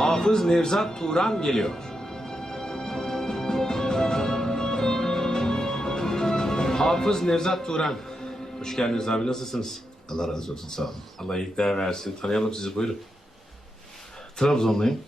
Hafız Nevzat Turan geliyor. Hafız Nevzat Turan. Hoş geldiniz abi nasılsınız? Allah razı olsun sağ olun. Allah iyilikler versin. Tanıyalım sizi buyurun. Trabzonluyum.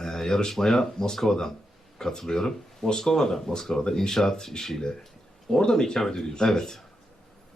Ee, yarışmaya Moskova'dan katılıyorum. Moskova'da. Moskova'da inşaat işiyle. Orada mı ikamet ediyorsunuz? Evet.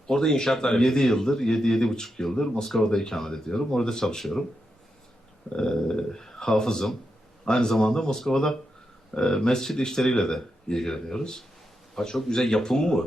Orada inşaatlar yapıyorsunuz. 7 yıldır, 7-7,5 yıldır Moskova'da ikamet ediyorum. Orada çalışıyorum. Ee, hafızım. Aynı zamanda Moskova'da e, mescid işleriyle de ilgileniyoruz. Ha, çok güzel yapımı mı?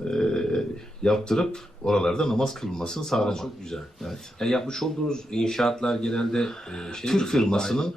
Ee, yaptırıp oralarda namaz kılınmasını sağlamak. çok güzel. Evet. Yani yapmış olduğunuz inşaatlar genelde e, şey Türk firmasının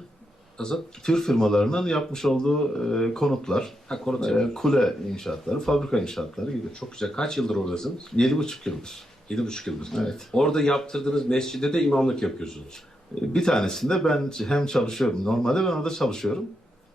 Nasıl? Türk firmalarının yapmış olduğu e, konutlar, Ha konut e, kule inşaatları, fabrika inşaatları gibi. Çok güzel. Kaç yıldır oradasınız? 7,5 yıldır. Yedi buçuk yıldır. Evet. Orada yaptırdığınız mescide de imamlık yapıyorsunuz. Bir tanesinde ben hem çalışıyorum, normalde ben orada çalışıyorum.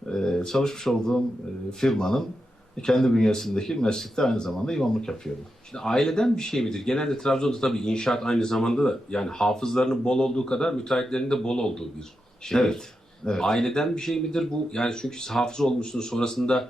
Ee, çalışmış olduğum e, firmanın kendi bünyesindeki mescitte aynı zamanda imamlık yapıyorum. Şimdi aileden bir şey midir? Genelde Trabzon'da tabii inşaat aynı zamanda da yani hafızlarının bol olduğu kadar müteahhitlerin de bol olduğu bir şey. Evet, evet. Aileden bir şey midir bu? Yani çünkü hafız olmuşsunuz sonrasında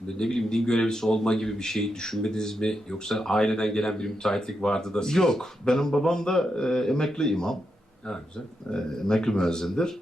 ne bileyim din görevlisi olma gibi bir şey düşünmediniz mi? Yoksa aileden gelen bir müteahhitlik vardı da siz... Yok, benim babam da e, emekli imam, Ha, güzel. e, emekli müezzindir.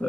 E,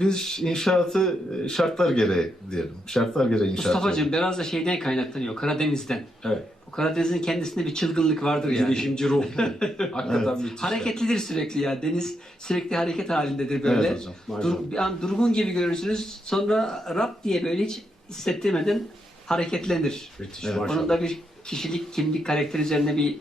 biz inşaatı e, şartlar gereği diyelim. Şartlar gereği inşaat. Mustafa'cığım biraz da şeyden kaynaklanıyor. Karadeniz'den. Evet. O Karadeniz'in kendisinde bir çılgınlık vardır yani. Girişimci ruh. Hakikaten müthiş. Hareketlidir sürekli ya. Deniz sürekli hareket halindedir böyle. Evet hocam. Dur, bir an durgun gibi görürsünüz. Sonra rap diye böyle hiç hissettirmeden hareketlenir. Müthiş Evet. Onun da bir kişilik, kimlik, karakter üzerine bir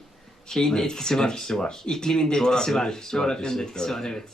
şeyin de Evet, etkisi var. Etkisi var. İklimin de Coğrafyanın etkisi var. etkisi var, Coğrafyanın da kesinlikle etkisi öyle. var evet.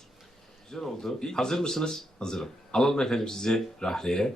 Güzel oldu. Hazır mısınız? Hazırım. Alalım efendim sizi rahleye.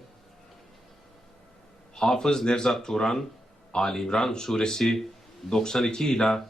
Hafız Nevzat Turan, Ali İmran suresi 92 ila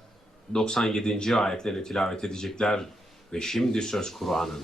97. ayetlerini tilavet edecekler ve şimdi söz Kur'an'ın.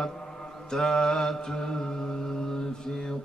حتى تنفقوا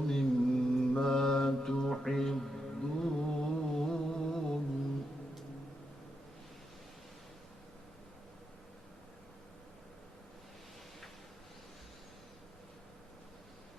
مما تحبون.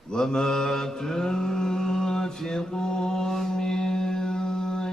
وما تنفقوا من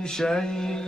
شيء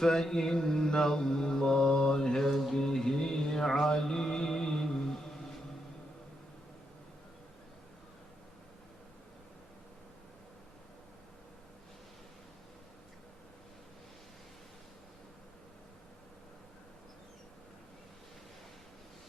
فإن الله به عليم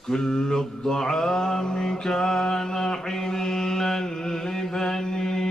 كل الطعام كان حلا لبني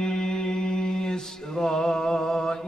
إسرائيل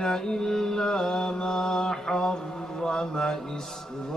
إلا ما حرم إسرائيل.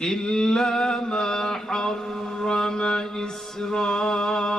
إلا ما حرم إسرائيل.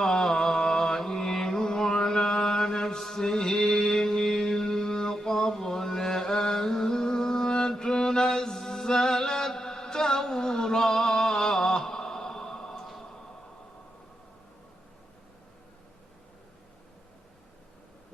نفسه من قبل أن تنزل التوراة.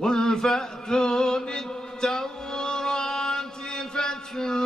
قل فأتوا بالتوراة فاتلوها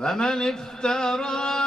فمن افترى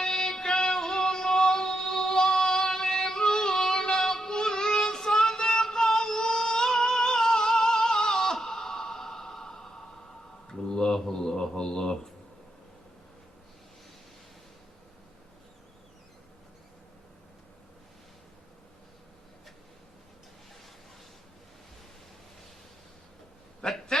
But then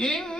إن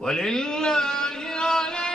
ولله على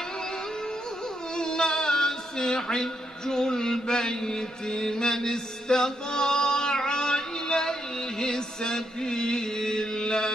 الناس حج البيت من استطاع إليه سبيلا.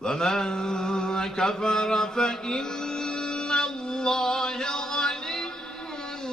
ومن كفر فإن الله غني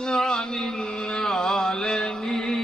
عن العالمين.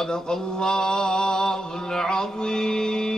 صدق الله العظيم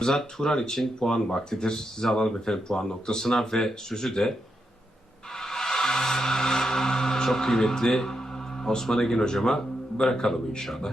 Nevzat Turan için puan vaktidir. Size alalım efendim puan noktasına ve sözü de çok kıymetli Osman Egin hocama bırakalım inşallah.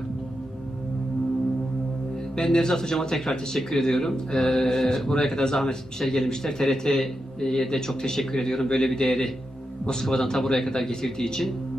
Ben Nevzat Hocama tekrar teşekkür ediyorum. Ee, buraya kadar zahmet etmişler, gelmişler. TRT'ye de çok teşekkür ediyorum. Böyle bir değeri Moskova'dan ta buraya kadar getirdiği için.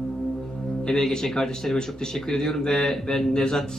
Emeğe geçen kardeşlerime çok teşekkür ediyorum ve ben Nevzat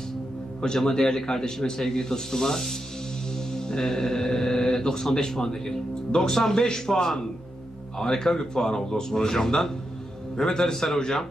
Hocama, değerli kardeşime, sevgili dostuma ee, 95 puan veriyorum. 95 puan. Harika bir puan oldu Osman hocamdan. Mehmet Ali Sarı hocam.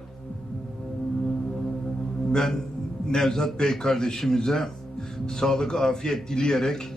Ben Nevzat Bey kardeşimize sağlık, afiyet dileyerek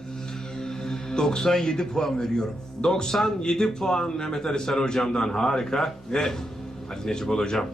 97 puan veriyorum. 97 puan Mehmet Ali Sarı hocamdan harika ve Ali Necipol hocam.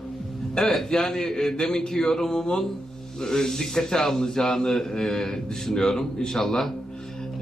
Evet yani e, deminki yorumumun e, dikkate alınacağını e, düşünüyorum inşallah.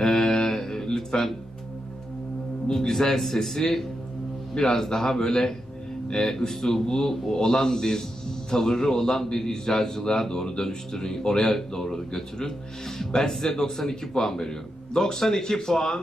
E, lütfen bu güzel sesi biraz daha böyle e, üslubu olan bir tavırı olan bir icracılığa doğru dönüştürün, oraya doğru götürün. Ben size 92 puan veriyorum. 92 puan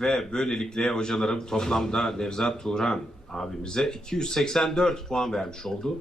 ve böylelikle hocalarım toplamda Nevzat Turan abimize 284 puan vermiş oldu.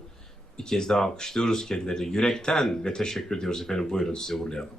Bir kez daha alkışlıyoruz kendilerini yürekten ve teşekkür ediyoruz efendim. Buyurun size uğurlayalım.